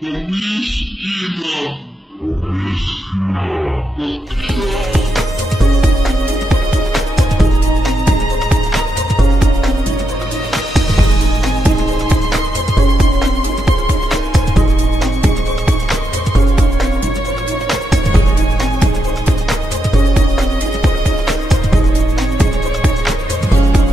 Komisyna. Komisyna.